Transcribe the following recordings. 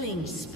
Killing spree.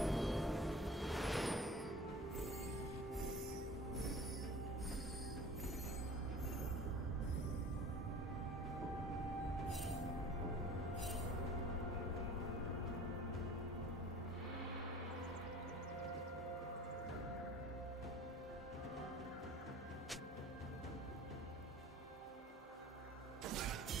Yeah.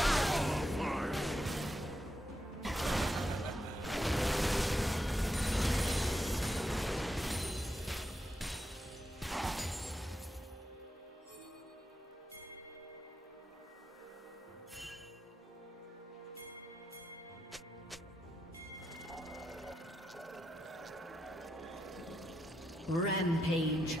Rampage.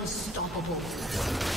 Unstoppable.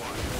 one.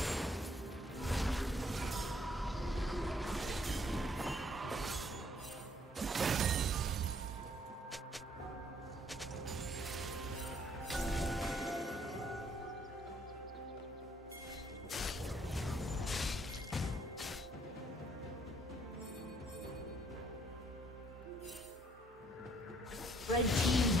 Red team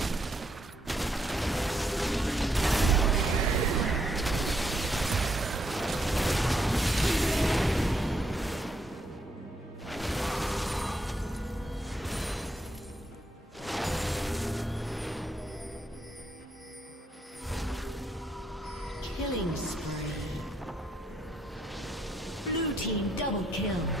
kill.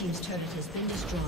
Team's turret has been destroyed.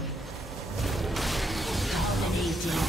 Dominating.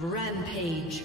Rampage.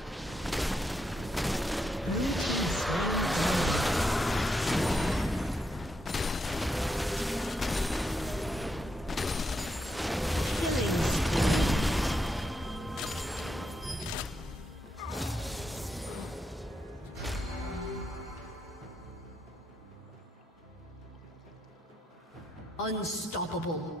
Unstoppable.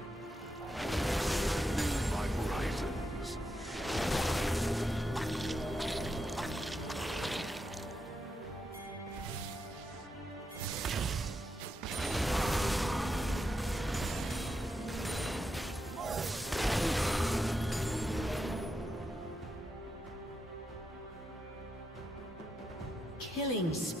Killing spree.